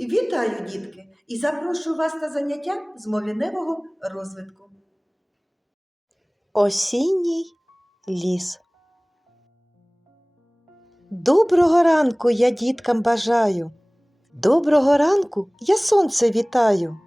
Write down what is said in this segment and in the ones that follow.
Вітаю, дітки! І запрошую вас на заняття з мовіневого розвитку. Осінній ліс. Доброго ранку я діткам бажаю. Доброго ранку я сонце вітаю.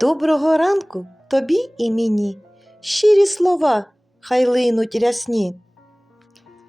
Доброго ранку тобі і мені. Щирі слова хай линуть рясні.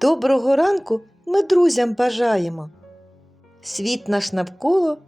Доброго ранку ми друзям бажаємо. Світ наш навколо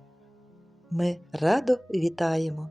ми радо вітаємо.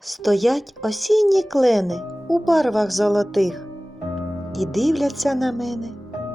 Стоять осінні клени у барвах золотих і дивляться на мене,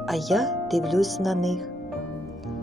а я дивлюсь на них.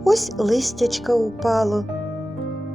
Ось листячка упало,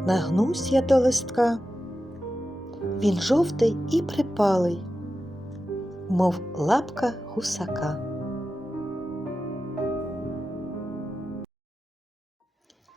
нагнусь я до листка. Він жовтий і припалий, мов лапка гусака.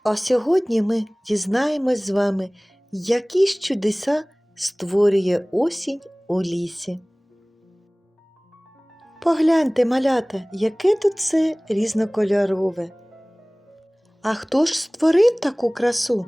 А сьогодні ми дізнаємось з вами, які ж чудеса створює осінь у лісі. Погляньте, малята, яке тут все різнокольорове. А хто ж створив таку красу?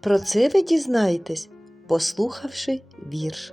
Про це ви дізнаєтесь, послухавши вірш.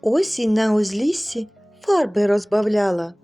Осінь на узліссі фарби розбавляла,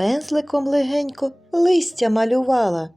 пензликом легенько листя малювала.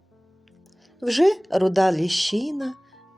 Вже руда ліщина,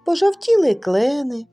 пожовтіли клени.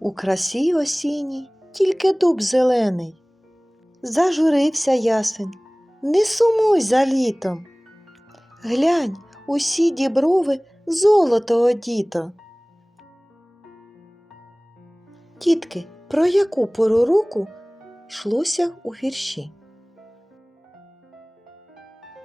У красі осінній тільки дуб зелений. Зажурився ясень, не сумуй за літом. Глянь, усі діброви золото одіто. Тітки, про яку пору року йшлося у вірші?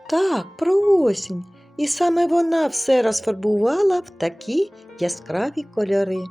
Так, про осінь. І саме вона все розфарбувала в такі яскраві кольори.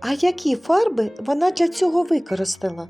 А які фарби вона для цього використала?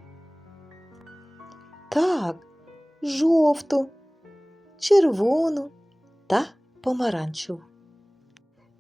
Так, жовту, червону та помаранчеву.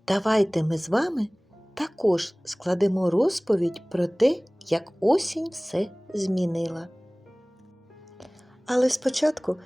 Давайте ми з вами також складемо розповідь про те, як осінь все змінила. Але спочатку,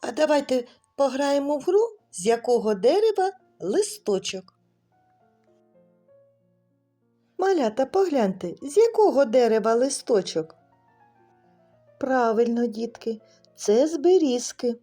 а давайте пограємо в гру, з якого дерева листочок. Малята, погляньте, з якого дерева листочок? Правильно, дітки, це з берізки.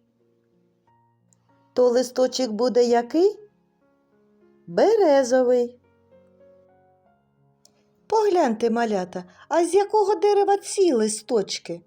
То листочок буде який? Березовий. Погляньте, малята, а з якого дерева ці листочки?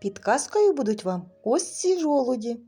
Підказкою будуть вам ось ці жолуді.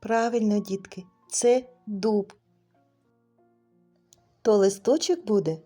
Правильно, дітки, це дуб. То листочок буде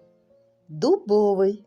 дубовий.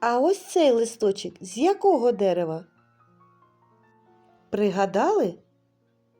А ось цей листочок з якого дерева? Пригадали?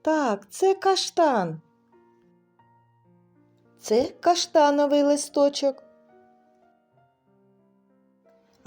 Так, це каштан. Це каштановий листочок.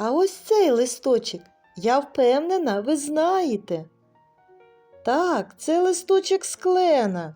А ось цей листочок, я впевнена, ви знаєте. Так, це листочок з клена.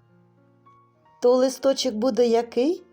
То листочок буде який?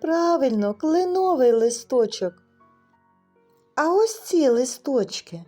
Правильно, кленовий листочок. А ось ці листочки.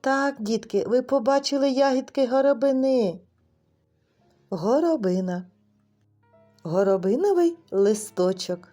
Так, дітки, ви побачили ягідки горобини. Горобина. Горобиновий листочок.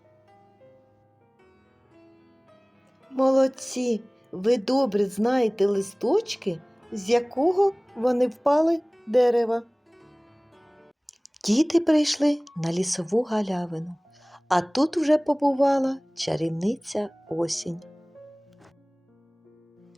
Молодці, ви добре знаєте листочки, з якого вони впали дерева. Діти прийшли на лісову галявину, а тут вже побувала чарівниця осінь.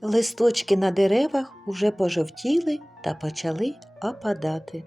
Листочки на деревах уже пожовтіли та почали опадати.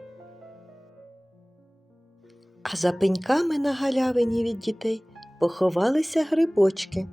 А за пеньками на галявині від дітей поховалися грибочки.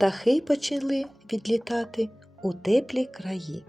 Птахи почали відлітати у теплі краї.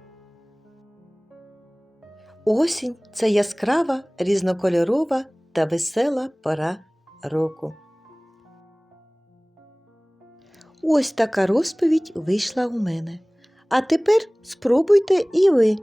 Осінь це яскрава, різнокольорова та весела пора року. Ось така розповідь вийшла у мене. А тепер спробуйте і ви.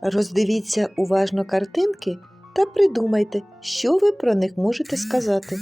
Роздивіться уважно картинки та придумайте, що ви про них можете сказати.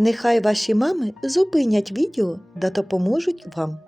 Нехай ваші мами зупинять відео та допоможуть вам.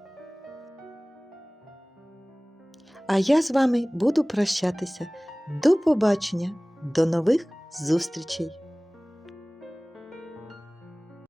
А я з вами буду прощатися. До побачення, до нових зустрічей!